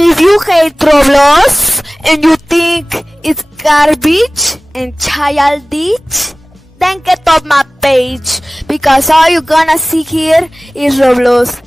If you hate Roblox and you think it's garbage and childish, then get off my page because all you're gonna see here is Roblox.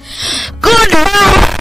Goodbye!